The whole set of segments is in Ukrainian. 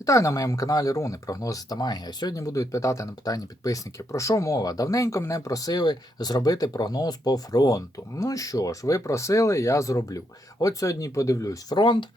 Вітаю на моєму каналі Руни, прогнози та магія. Сьогодні буду відповідати на питання підписників. Про що мова? Давненько мене просили зробити прогноз по фронту. Ну що ж, ви просили, я зроблю. От сьогодні подивлюсь фронт.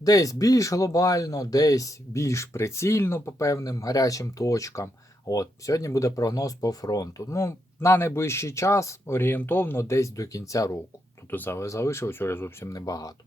Десь більш глобально, десь більш прицільно по певним гарячим точкам. От, сьогодні буде прогноз по фронту. Ну, на найближчий час орієнтовно десь до кінця року. Тут залишилось уже зовсім небагато.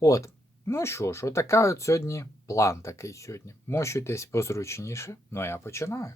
От, ну що ж, отака от сьогодні план такий сьогодні. Мощуйтесь позручніше. Ну я починаю.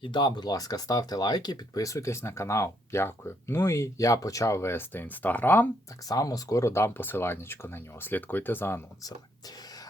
І да, будь ласка, ставте лайки, підписуйтесь на канал. Дякую. Ну і я почав вести інстаграм. Так само скоро дам посиланнячко на нього. Слідкуйте за анонсами.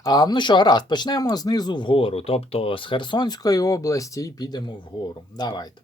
А, ну що, гаразд, почнемо знизу вгору, тобто з Херсонської області і підемо вгору. Давайте.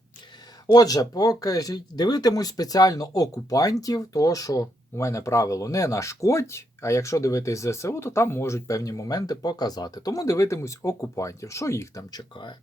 Отже, покажіть, дивитимусь спеціально окупантів, того що у мене правило не нашкодь, а якщо дивитись ЗСУ, то там можуть певні моменти показати. Тому дивитимусь окупантів, що їх там чекає.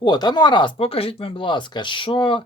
От, а ну а раз, покажіть мені, будь ласка, що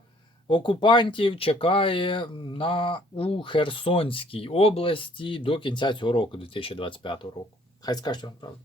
окупантів чекає на, у Херсонській області до кінця цього року, 2025 року. Хай скажуть вам правду.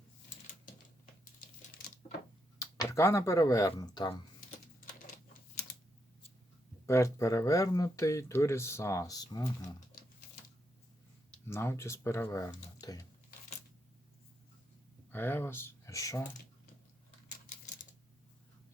Аркана перевернута. Перт перевернутий, Турісас. Угу. Наутіс перевернутий. Евас. І що?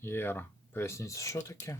Єра. Поясніть, що таке?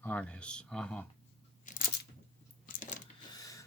Альгіс. Ага.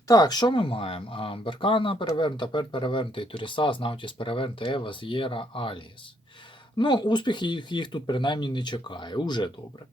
Так, що ми маємо? Беркана перевернута, Перт перевернутий, Турісас, Наутіс перевернутий, Евас, Єра, Альгіс. Ну, успіх їх, їх тут принаймні не чекає. Уже добре.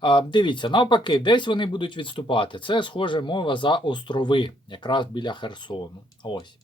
А, дивіться, навпаки, десь вони будуть відступати. Це схоже мова за острови, якраз біля Херсону. Ось.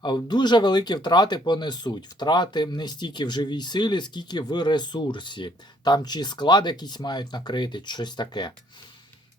А Дуже великі втрати понесуть. Втрати не стільки в живій силі, скільки в ресурсі. Там чи склад якийсь мають накрити, чи щось таке.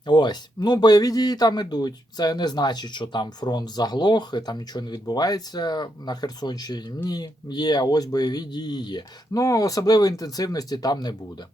Ось. Ну, бойові дії там ідуть. Це не значить, що там фронт заглох, і там нічого не відбувається на Херсонщині. Ні, є, ось бойові дії є. Ну, особливої інтенсивності там не буде.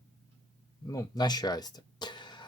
Ну, на щастя.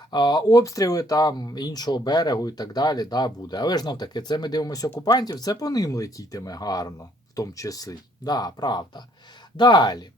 А, обстріли там іншого берегу і так далі, да, буде. Але ж знов таки, це ми дивимося окупантів, це по ним летітиме гарно, в тому числі. Да, правда. Далі.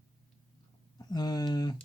М,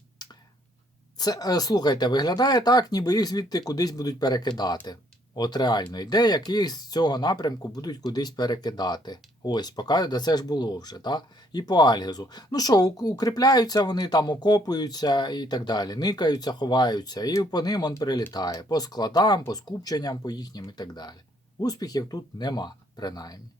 Це, е, слухайте, виглядає так, ніби їх звідти кудись будуть перекидати. От реально, йде, яких з цього напрямку будуть кудись перекидати. Ось, поки де це ж було вже, так? І по Альгізу. Ну що, укріпляються вони там, окопуються і так далі. Никаються, ховаються, і по ним он прилітає. По складам, по скупченням по їхнім і так далі. Успіхів тут нема, принаймні.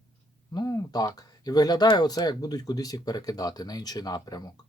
Ну, так. І виглядає оце, як будуть кудись їх перекидати на інший напрямок.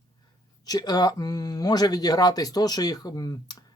Чи е, може відігратись то, що їх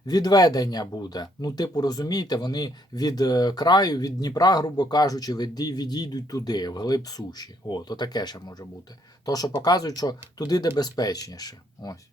відведення буде. Ну, типу, розумієте, вони від е, краю, від Дніпра, грубо кажучи, відійдуть туди, в глиб суші. О, то таке ще може бути. То, що показують, що туди де безпечніше. Ось.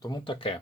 Тому таке.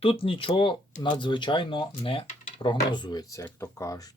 Тут нічого надзвичайно не прогнозується, як то кажуть.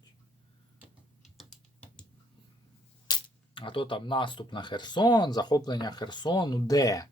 А то там наступ на Херсон, захоплення Херсону, де?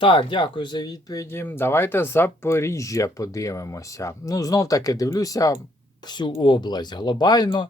Так, дякую за відповіді. Давайте Запоріжжя подивимося. Ну, знов таки дивлюся всю область глобально.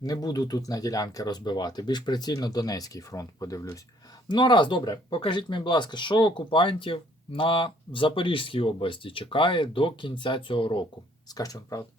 Не буду тут на ділянки розбивати. Більш прицільно Донецький фронт подивлюсь. Ну, раз, добре, покажіть мені, будь ласка, що окупантів на Запорізькій області чекає до кінця цього року. Скажіть вам правду.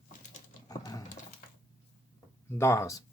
Дагас.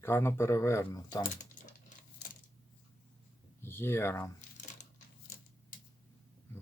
Кано переверну там. Єра.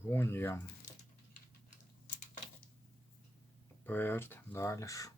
Вунья. Перт. Далі ж.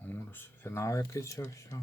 Урус. Фінал який цього все.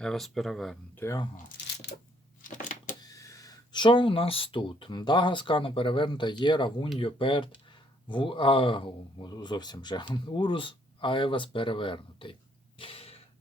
Евес перевернутий. Ага. Що у нас тут? Дагас, Кано перевернута, Єра, Вуньо, Перт. Ву... А, зовсім вже. Урус, а Евес перевернутий.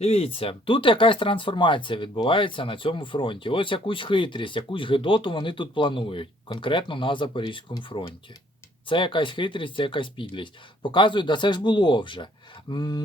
Дивіться, тут якась трансформація відбувається на цьому фронті. Ось якусь хитрість, якусь гидоту вони тут планують, конкретно на Запорізькому фронті. це якась хитрість, це якась підлість. Показують, да це ж було вже.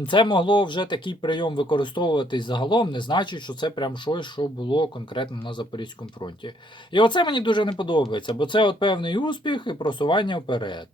Це могло вже такий прийом використовуватись загалом, не значить, що це прям щось, що було конкретно на Запорізькому фронті. І оце мені дуже не подобається, бо це от певний успіх і просування вперед.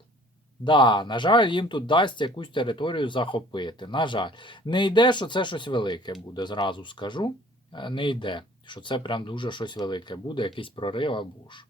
Да, на жаль, їм тут дасть якусь територію захопити. На жаль, не йде, що це щось велике буде, зразу скажу. Е, Не йде, що це прям дуже щось велике буде, якийсь прорив або ж.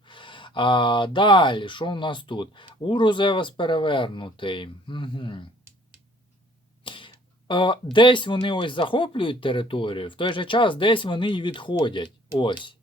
А, далі, що у нас тут? Урус перевернутий. Угу. Десь вони ось захоплюють територію, в той же час десь вони і відходять. Ось.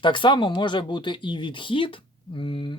Так само може бути і відхід,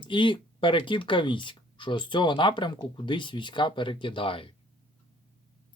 і перекидка військ, що з цього напрямку кудись війська перекидають.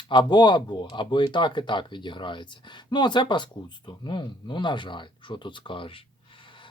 Або, або, або і так, і так відіграється. Ну, це паскудство. Ну, ну, на жаль, що тут скажеш.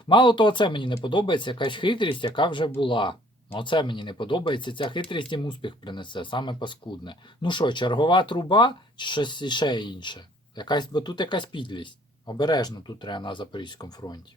Мало того, це мені не подобається, якась хитрість, яка вже була. Оце мені не подобається. Ця хитрість їм успіх принесе, саме паскудне. Ну що, чергова труба чи щось іще інше? Якась, бо тут якась підлість. Обережно тут треба на Запорізькому фронті.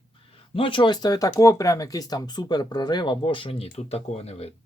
Ну, чогось такого, прям якийсь там супер прорив або що ні, тут такого не видно.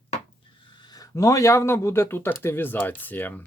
Ну, явно буде тут активізація.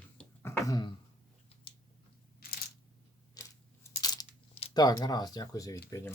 Так, гаразд, дякую за відповіді.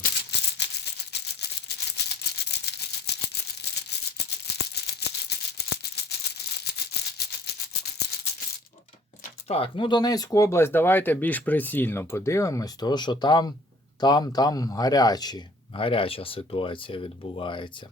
Так, ну Донецьку область давайте більш прицільно подивимось, тому що там, там, там гарячі, гаряча ситуація відбувається.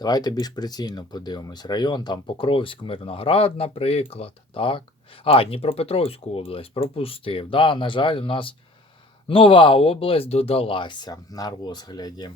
Давайте більш прицільно подивимось. Район там Покровськ, Мирноград, наприклад. Так. А, Дніпропетровську область пропустив. Да, на жаль, у нас нова область додалася на розгляді.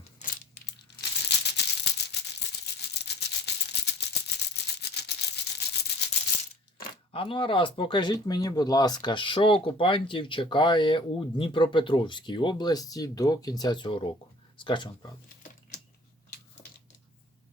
А ну а раз, покажіть мені, будь ласка, що окупантів чекає у Дніпропетровській області до кінця цього року. Скажіть вам правду.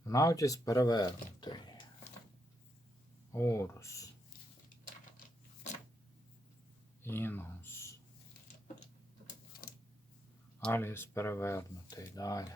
Наутіс перевернутий. Орус. Інгус. Аліс перевернутий. Далі.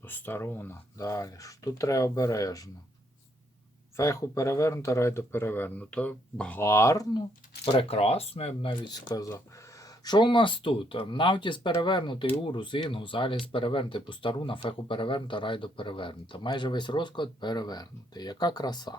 Постаруна. Далі. Тут треба обережно. Феху перевернуто, райдо перевернуто. Гарно. Прекрасно, я б навіть сказав. Що у нас тут? Навтіс перевернутий, Урус, Інгус, Аліс перевернутий, Пустаруна, Феху перевернута, Райдо перевернута. Майже весь розклад перевернутий. Яка краса.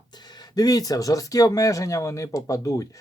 Дивіться, в жорсткі обмеження вони попадуть.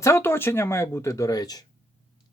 Це оточення має бути, до речі.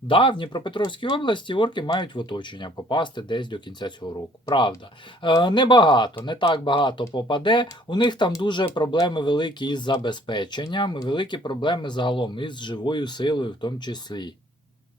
Да, в Дніпропетровській області орки мають в оточення попасти десь до кінця цього року. Правда. Е, Небагато, не так багато попаде. У них там дуже проблеми великі із забезпеченням, великі проблеми загалом із живою силою в тому числі.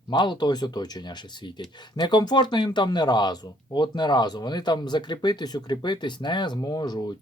Мало того, ось оточення ще світить. Некомфортно їм там не разу. От не разу. Вони там закріпитись, укріпитись не зможуть.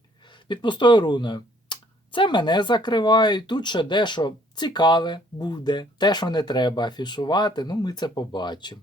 Під пустою руною. Це мене закривають. Тут ще дещо цікаве буде. Те, що не треба афішувати, ну ми це побачимо.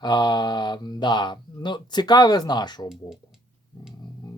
А, да. ну, цікаве з нашого боку.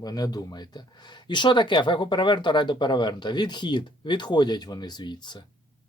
Ви не думайте. І що таке? Феху перевернуто, райдо перевернуто. Відхід. Відходять вони звідси.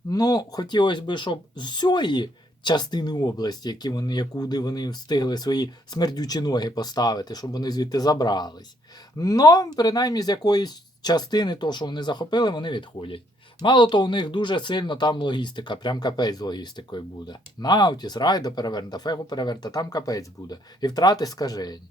Ну, хотілося б, щоб з цієї частини області, які вони, якуди вони встигли свої смердючі ноги поставити, щоб вони звідти забрались. Ну, принаймні, з якоїсь частини того, що вони захопили, вони відходять. Мало того, у них дуже сильно там логістика, прям капець з логістикою буде. Наутіс, райдо перевернута, фегу перевернута, там капець буде. І втрати скажені.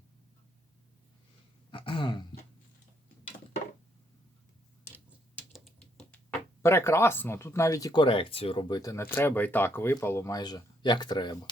Прекрасно, тут навіть і корекцію робити не треба, і так випало майже як треба.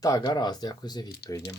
Так, гаразд, дякую за відповіді.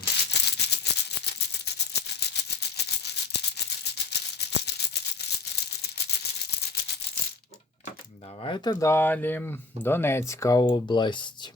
Давайте далі. Донецька область.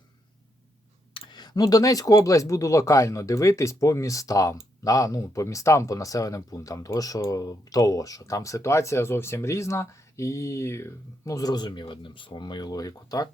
Ну, Донецьку область буду локально дивитись по містам. Да? Ну, по містам, по населеним пунктам. Того, що, того, що там ситуація зовсім різна і, ну, зрозумів одним словом мою логіку, так?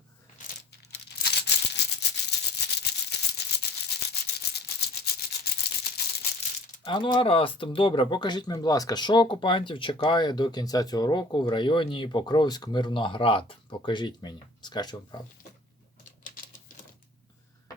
А ну гаразд, добре, покажіть мені, будь ласка, що окупантів чекає до кінця цього року в районі Покровськ Мирноград. Покажіть мені, скажіть вам правду.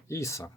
Іса.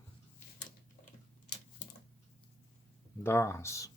Дагас.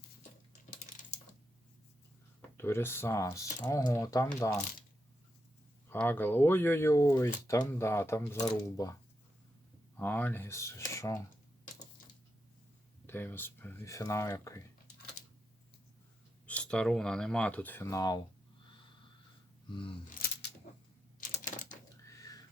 Турісас. Ого, там да. Хагал. Ой-ой-ой, там да, там заруба. Альгіс, і що? Дейвіс, і фінал який? Старуна, нема тут фіналу.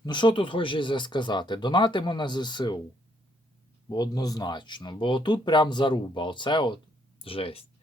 Ну, що тут хочеться сказати? Донатимо на ЗСУ. Однозначно. Бо тут прям заруба. Оце от жесть.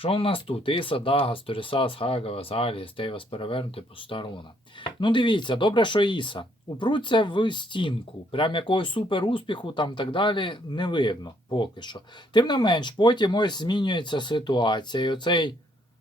Що у нас тут? Іса, Дагас, Торісас, Хагавас, Аліс, Тейвас перевернутий Постаруна. Ну, дивіться, добре, що Іса. Упруться в стінку. Прям якогось супер успіху там так далі не видно поки що. Тим не менш, потім ось змінюється ситуація. І оцей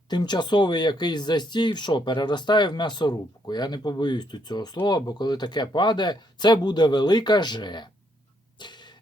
тимчасовий якийсь застій, що переростає в м'ясорубку. Я не побоюсь тут цього слова, бо коли таке падає, це буде велика же.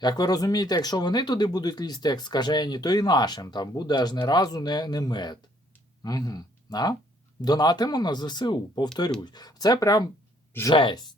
Як ви розумієте, якщо вони туди будуть лізти, як скажені, то і нашим там буде аж не разу не, не мед. Угу. А? Донатимо на ЗСУ, повторюсь. Це прям жесть.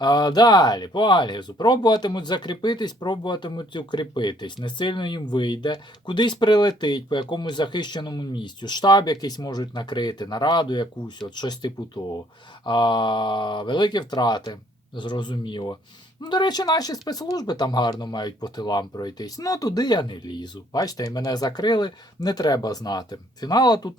А, далі, по Альгізу. Пробуватимуть закріпитись, пробуватимуть укріпитись. Не сильно їм вийде. Кудись прилетить по якомусь захищеному місцю. Штаб якийсь можуть накрити, нараду якусь, от щось типу того. А, великі втрати, зрозуміло. Ну, до речі, наші спецслужби там гарно мають по тилам пройтись. Ну, туди я не лізу. Бачите, і мене закрили, не треба знати. Фінала тут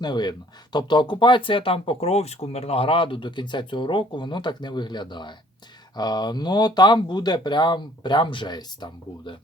не видно. Тобто окупація там Покровську, Мирнограду до кінця цього року, воно так не виглядає. А, ну, там буде прям, прям жесть. Там буде.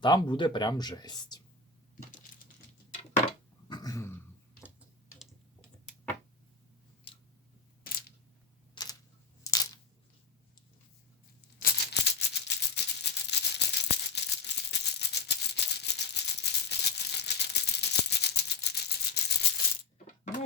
Там буде прям жесть.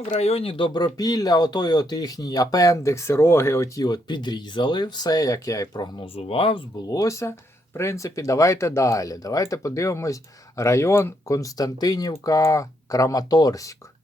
В районі Добропілля, отої от їхні апендекс, роги оті от підрізали. Все, як я і прогнозував, збулося. В принципі, давайте далі. Давайте подивимось район Константинівка, Краматорськ.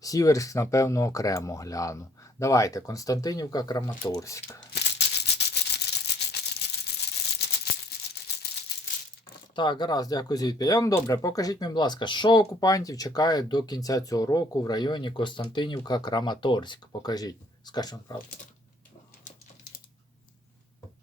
Сіверськ, напевно, окремо гляну. Давайте, Константинівка, Краматорськ. Так, гаразд, дякую за відповідь. Добре, покажіть мені, будь ласка, що окупантів чекає до кінця цього року в районі Константинівка, Краматорськ. Покажіть. Скажіть вам правду.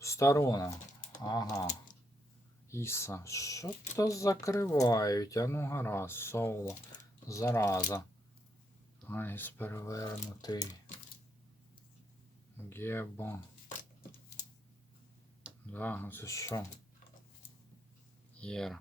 Сторона. Ага. Іса. Що то закривають? А ну гаразд, соло. Зараза. Айс перевернутий. Гебо. Да, це що? Єра.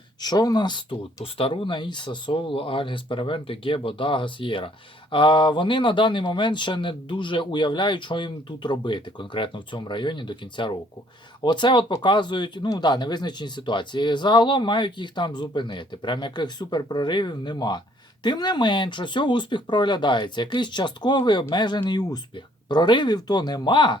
Що в нас тут? Пустаруна, Іса, Соло, Альгіс, Перевернутий, Гебо, Дагас, Єра. А, вони на даний момент ще не дуже уявляють, що їм тут робити, конкретно в цьому районі до кінця року. Оце от показують, ну да, невизначені ситуації. Загалом мають їх там зупинити. Прям якихось суперпроривів нема. Тим не менш, ось успіх проглядається. Якийсь частковий обмежений успіх. Проривів то нема,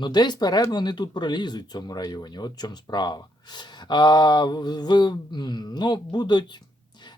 ну десь перед вони тут пролізуть в цьому районі. От в чому справа. А, в, м, ну, будуть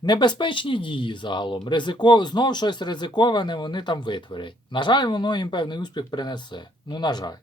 небезпечні дії загалом. Ризиков... Знов щось ризиковане вони там витворять. На жаль, воно їм певний успіх принесе. Ну, на жаль.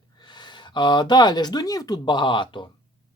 А, далі, ждунів тут багато.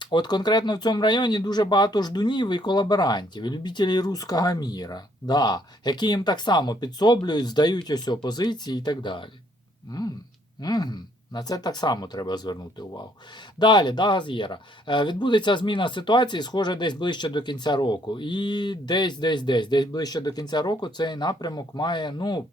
От конкретно в цьому районі дуже багато ждунів і колаборантів, і любителів руського міра, да, які їм так само підсоблюють, здають ось опозиції і так далі. М, мгм. На це так само треба звернути увагу. Далі, Дагас Єра. Е, Відбудеться зміна ситуації, схоже, десь ближче до кінця року. І десь, десь, десь, десь ближче до кінця року цей напрямок має, ну,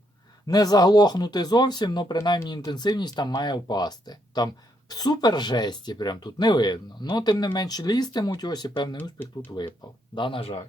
не заглохнути зовсім, але принаймні інтенсивність там має впасти. Там супер жесті прям тут не видно. Ну, тим не менш, лізтимуть, ось і певний успіх тут випав. Да, на жаль.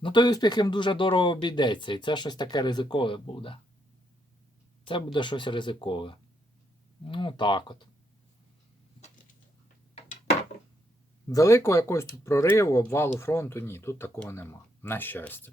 Ну, той успіх їм дуже дорого обійдеться, і це щось таке ризикове буде. Це буде щось ризикове. Ну, так от. Великого якогось тут прориву, обвалу фронту, ні, тут такого нема. На щастя.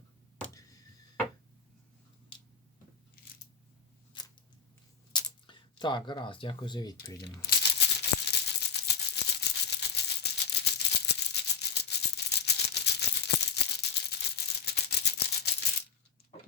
Так, гаразд, дякую за відповідь.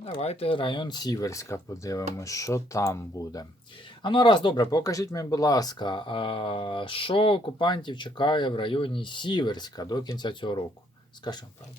Давайте район Сіверська подивимось, що там буде. А ну раз, добре, покажіть мені, будь ласка, а, що окупантів чекає в районі Сіверська до кінця цього року? Скажіть правду.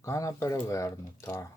Кана перевернута.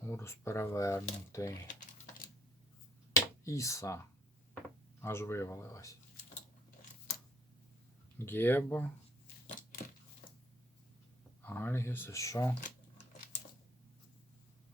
Урус перевернутий. Іса. Аж вивалилась. Гебо. Альгіс, що?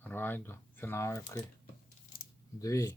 Райдо. Фінал який? Дві.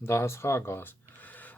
Дагас Хагалас.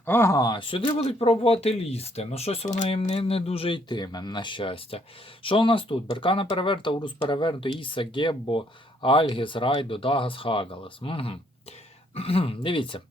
Ага, сюди будуть пробувати лізти. Ну щось воно їм не, не дуже йтиме, на щастя. Що у нас тут? Беркана переверта, Урус перевернуто, Іса, Геббо, Альгіс, Райдо, Дагас, Хагалас. Угу. Дивіться.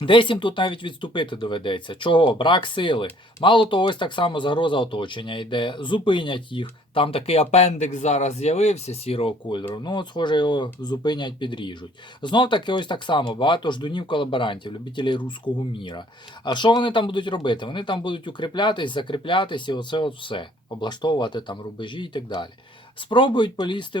Десь їм тут навіть відступити доведеться. Чого? Брак сили. Мало того, ось так само загроза оточення йде. Зупинять їх. Там такий апендикс зараз з'явився сірого кольору. Ну, от, схоже, його зупинять, підріжуть. Знов таки, ось так само, багато ждунів колаборантів, любителів руського міра. А що вони там будуть робити? Вони там будуть укріплятись, закріплятись і оце от все. Облаштовувати там рубежі і так далі. Спробують полізти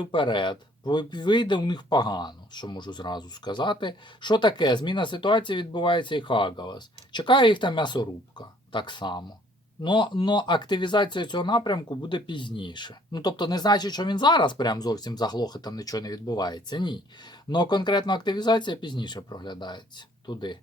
вперед. Вийде у них погано, що можу зразу сказати. Що таке? Зміна ситуації відбувається і Хагалас. Чекає їх там м'ясорубка так само. Но, но активізація цього напрямку буде пізніше. Ну тобто не значить, що він зараз прям зовсім заглох і там нічого не відбувається. Ні. Но конкретно активізація пізніше проглядається туди.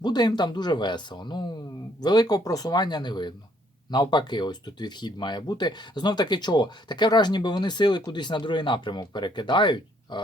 Буде їм там дуже весело. Ну, великого просування не видно. Навпаки, ось тут відхід має бути. Знов таки чого? Таке враження, бо вони сили кудись на другий напрямок перекидають, е-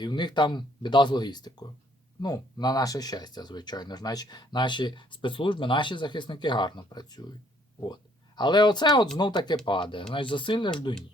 і в них там біда з логістикою. Ну, на наше щастя, звичайно. ж, наші спецслужби, наші захисники гарно працюють. От. Але оце от знов таки падає. Значить, засилля ждунів.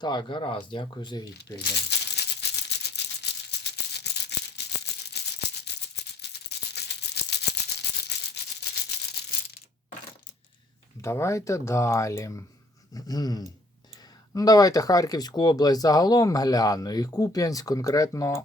Так, гаразд, дякую за відповідь. Давайте далі. Ну, давайте Харківську область загалом гляну і Куп'янськ конкретно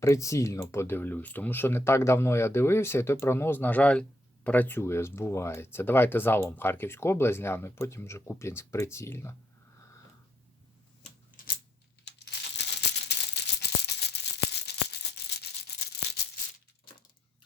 прицільно подивлюсь, тому що не так давно я дивився, і той прогноз, на жаль, працює, збувається. Давайте загалом Харківську область гляну, і потім вже Куп'янськ прицільно.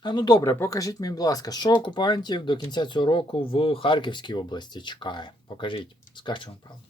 А ну добре, покажіть мені, будь ласка, що окупантів до кінця цього року в Харківській області чекає? Покажіть, скажіть вам правду.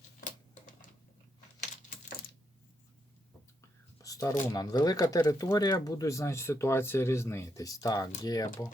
Старунан. Велика територія, будуть, значить, ситуація різнитись. Так, Гебо.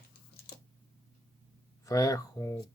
Феху.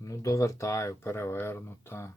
Ну, довертаю, перевернута.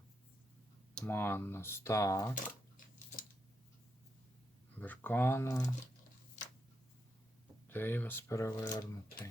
Маннос. Так. Беркана. Дейвас перевернутий.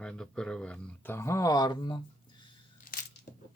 Райдо перевернута. Гарно.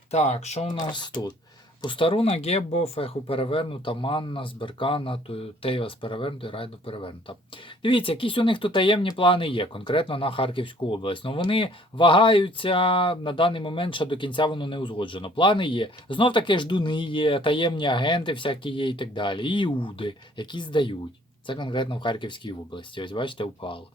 Так, що у нас тут? Пустаруна, Геббо, Феху перевернута, Манна, Зберкана, Тейвас перевернутий, Райдо перевернута. Дивіться, якісь у них тут таємні плани є, конкретно на Харківську область. Ну вони вагаються на даний момент, ще до кінця воно не узгоджено. Плани є. Знов таки ждуни є, таємні агенти всякі є і так далі. І Іуди, які здають. Це конкретно в Харківській області. Ось бачите, упало.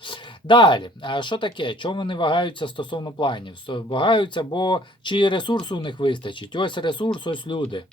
Далі, що таке? Чому вони вагаються стосовно планів? Вагаються, бо чи ресурсу у них вистачить? Ось ресурс, ось люди.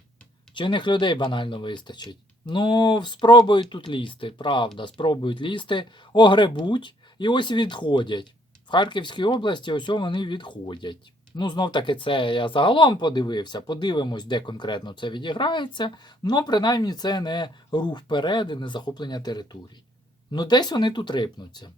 Чи в них людей банально вистачить? Ну, спробують тут лізти, правда, спробують лізти, огребуть і ось відходять. В Харківській області ось вони відходять. Ну, знов таки, це я загалом подивився. Подивимось, де конкретно це відіграється. Ну, принаймні, це не рух вперед не захоплення територій. Ну, десь вони тут рипнуться.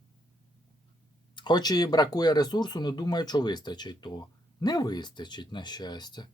Хоч і бракує ресурсу, але думаю, що вистачить того. Не вистачить, на щастя.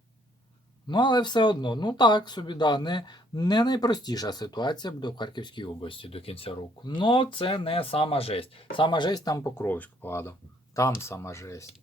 Ну, але все одно, ну так собі, да, не, не найпростіша ситуація буде в Харківській області до кінця року. Ну, це не сама жесть. Сама жесть там Покровськ падав. Там сама жесть.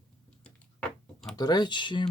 А до речі.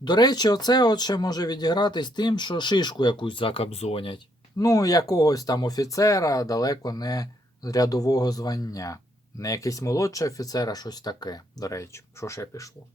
До речі, оце от ще може відігратись тим, що шишку якусь закабзонять. Ну, якогось там офіцера далеко не рядового звання. Не якийсь молодший офіцер, а щось таке, до речі, що ще пішло.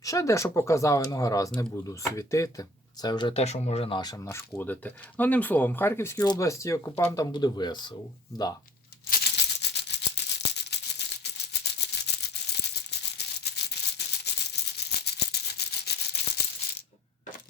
Ще дещо показали, ну гаразд, не буду світити. Це вже те, що може нашим нашкодити. Ну, одним словом, в Харківській області окупантам буде весело. Да.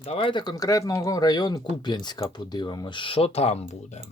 Давайте конкретно район Куп'янська подивимось, що там буде.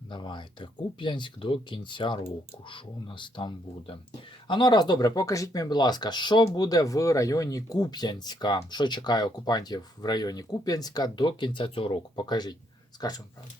Давайте, Куп'янськ до кінця року. Що у нас там буде? А ну раз добре, покажіть мені, будь ласка, що буде в районі Куп'янська? Що чекає окупантів в районі Куп'янська до кінця цього року? Покажіть. Скажемо правду.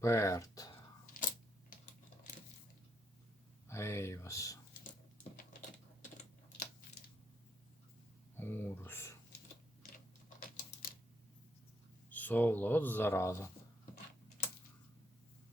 Перт. Ейвас. Урус. Соло, от зараза.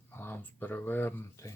Гаус перевернутий.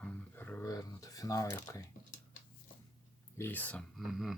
Там Перевернутий. Фінал який. Вісім. Угу.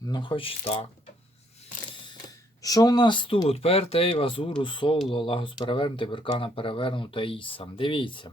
Ну, хоч так. Що у нас тут? Перт, Ейва, Урус, Соло, Лагус перевернутий, Беркана перевернута, Ісам. Дивіться.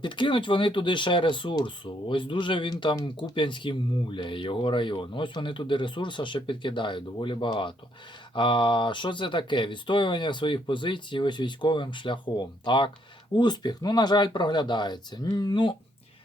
Підкинуть вони туди ще ресурсу. Ось дуже він там Куп'янський муляє, його район. Ось вони туди ресурсу ще підкидають, доволі багато. А, що це таке? Відстоювання своїх позицій ось військовим шляхом. Так? Успіх, ну, на жаль, проглядається. Ну,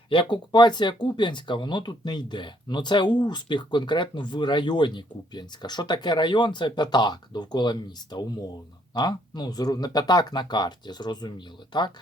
як окупація Куп'янська, воно тут не йде. Ну це успіх конкретно в районі Куп'янська. Що таке район? Це п'ятак довкола міста, умовно. А? Ну, зру- п'ятак на карті, зрозуміли, так?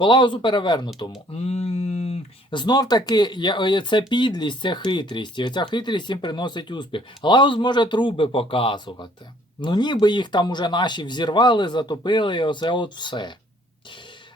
По лаузу перевернутому. м знов таки, е, це підлість, це хитрість. І ця хитрість їм приносить успіх. Лаус може труби показувати. Ну, ніби їх там уже наші взірвали, затопили, і оце от все.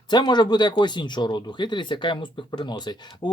Це може бути якогось іншого роду хитрість, яка їм успіх приносить. У,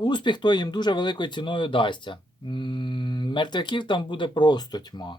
успіх то їм дуже великою ціною дасться. М, Мертвяків там буде просто тьма.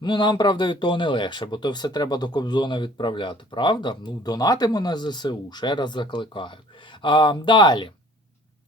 Ну, нам, правда, від того не легше, бо то все треба до Кобзона відправляти, правда? Ну, донатимо на ЗСУ, ще раз закликаю. А, далі.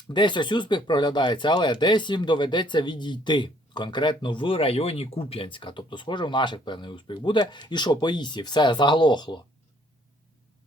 Десь ось успіх проглядається, але десь їм доведеться відійти. Конкретно в районі Куп'янська. Тобто, схоже, в наших певний успіх буде. І що, по Ісі, все, заглохло.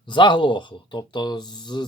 Заглохло. Тобто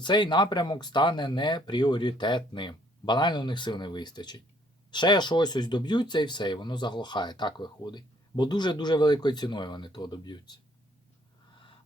цей напрямок стане непріоритетним. Банально у них сил не вистачить. Ще щось ось доб'ються і все, і воно заглохає, так виходить. Бо дуже-дуже великою ціною вони того доб'ються.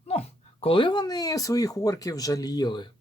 Ну, коли вони своїх орків жаліли,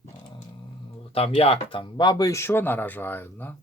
там як там, баби і що наражають, да?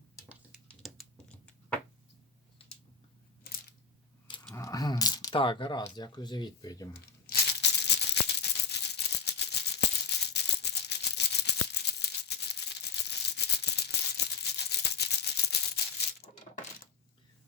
Так, гаразд, дякую за відповіді.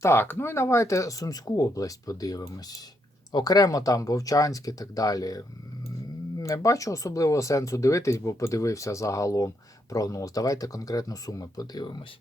Так, ну і давайте Сумську область подивимось. Окремо там Вовчанськ і так далі. Не бачу особливого сенсу дивитись, бо подивився загалом прогноз. Давайте конкретно Суми подивимось.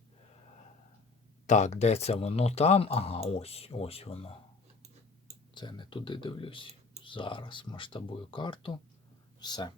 Так, де це воно там? Ага, ось, ось воно. Це не туди дивлюсь. Зараз масштабую карту. Все.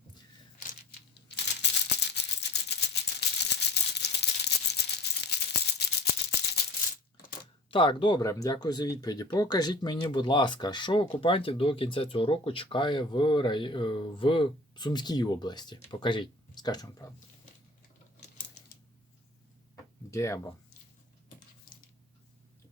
Так, добре, дякую за відповіді. Покажіть мені, будь ласка, що окупантів до кінця цього року чекає в, рай... е, в Сумській області. Покажіть, вам правду. Гебо.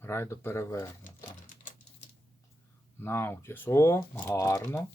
Райдо перевернуто. Наутіс. О, гарно.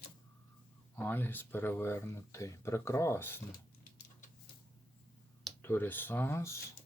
Альгіс перевернутий. Прекрасно. Турісас.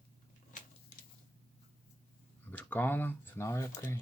Беркана, фінал який.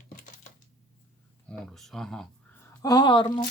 Орус, ага. Гарно.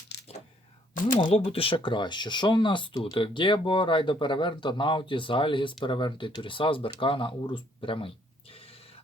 Ну, могло бути ще краще. Що в нас тут? Гебо, Райдо перевернута, Наутіс, Альгіс перевернутий, Турісас, Беркана, Урус прямий.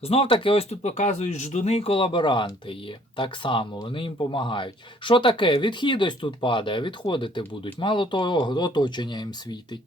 Знов таки, ось тут показують ждуни і колаборанти є. Так само, вони їм допомагають. Що таке? Відхід ось тут падає, відходити будуть. Мало того, оточення їм світить.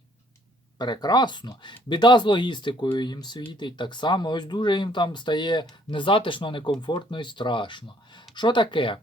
Прекрасно. Біда з логістикою їм світить так само. Ось дуже їм там стає незатишно, некомфортно і страшно. Що таке?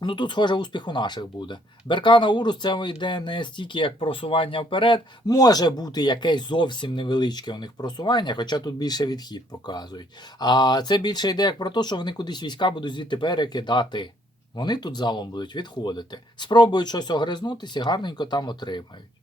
Ну тут, схоже, успіх у наших буде. Беркана Урус це йде не стільки як просування вперед. Може бути якесь зовсім невеличке у них просування, хоча тут більше відхід показують. А це більше йде як про те, що вони кудись війська будуть звідти перекидати. Вони тут залом будуть відходити. Спробують щось огризнутися і гарненько там отримають.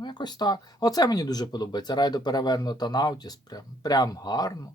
Ну, якось так. Оце мені дуже подобається. Райдо перевернута Наутіс. Прям, прям гарно.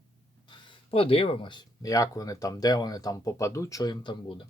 Подивимось, як вони там, де вони там попадуть, що їм там буде.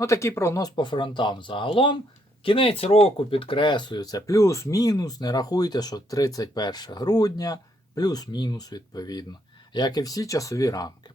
Ну, такий прогноз по фронтам загалом. Кінець року підкреслюю, плюс-мінус. Не рахуйте, що 31 грудня. плюс-мінус, відповідно, як і всі часові рамки.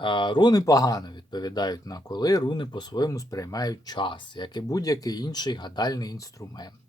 Е, Руни погано відповідають на коли, руни по-своєму сприймають час, як і будь-який інший гадальний інструмент.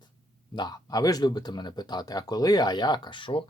Да. А ви ж любите мене питати, а коли, а як, а що?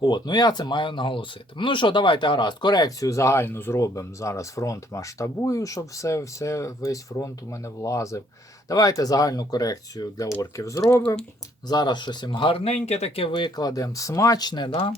От, ну я це маю наголосити. Ну що, давайте гаразд, корекцію загальну зробимо. Зараз фронт масштабую, щоб все, все, весь фронт у мене влазив. Давайте загальну корекцію для орків зробимо. Зараз щось їм гарненьке таке викладемо, смачне, да?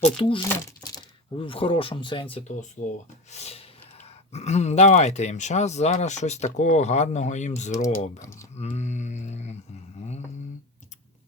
потужне, в хорошому сенсі того слова. Давайте їм зараз, зараз щось такого гарного їм зробимо.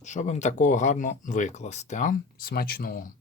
М, мгм. Що б їм такого гарно викласти, а? Смачного.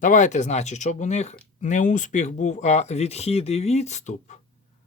Давайте, значить, щоб у них не успіх був, а відхід і відступ.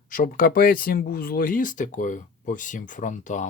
Щоб капець їм був з логістикою по всім фронтам.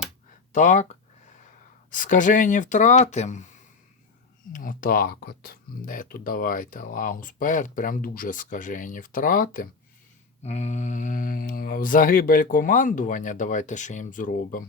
Так. Скажені втрати. Отак от. Де тут давайте? Лагус перт. Прям дуже скажені втрати. Загибель командування. Давайте ще їм зробимо.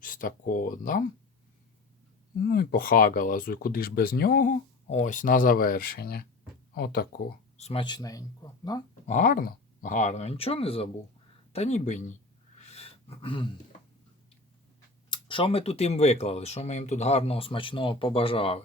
Ось такого, да? Ну і по Хагалазу. Куди ж без нього? Ось на завершення. Отаку. Смачненько. Да? Гарно? Гарно. Нічого не забув. Та ніби ні. Що ми тут їм виклали? Що ми їм тут гарного, смачного побажали?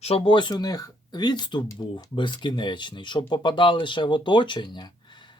Щоб ось у них відступ був безкінечний, щоб попадали ще в оточення,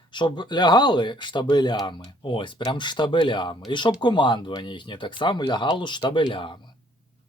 щоб лягали штабелями. Ось, прям штабелями. І щоб командування їхнє так само лягало штабелями.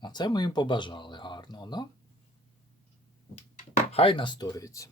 Оце ми їм побажали гарно, да? Хай настоїться.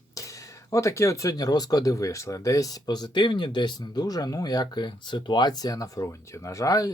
Отакі от сьогодні розклади вийшли. Десь позитивні, десь не дуже. Ну, як і ситуація на фронті. На жаль,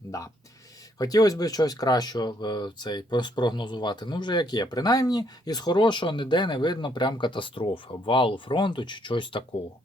да. Хотілося б щось кращого е, цей спрогнозувати. Ну, вже як є. Принаймні, із хорошого ніде не видно прям катастрофи, обвалу фронту чи щось такого.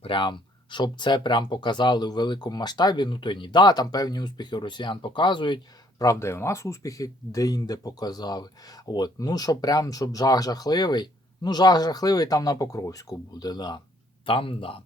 Прям, щоб це прям показали у великому масштабі, ну то ні. Да, там певні успіхи росіян показують. Правда, і у нас успіхи де-інде показали. От. Ну, щоб прям, щоб жах жахливий. Ну, жах жахливий там на Покровську буде, да. Там, да.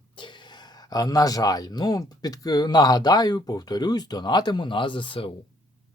На жаль, ну, під, нагадаю, повторюсь, донатиму на ЗСУ.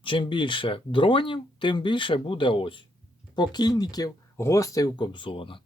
Чим більше дронів, тим більше буде ось покійників, гостей у Кобзона.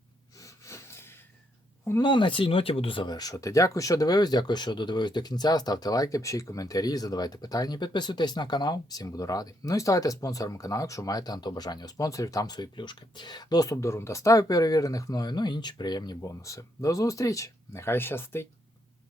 Ну, на цій ноті буду завершувати. Дякую, що дивились, дякую, що додивились до кінця. Ставте лайки, пишіть коментарі, задавайте питання, підписуйтесь на канал, всім буду радий. Ну і ставайте спонсором каналу, якщо маєте на то бажання. У спонсорів там свої плюшки. Доступ до рунда ставів перевірених мною, ну і інші приємні бонуси. До зустрічі! Нехай щастить!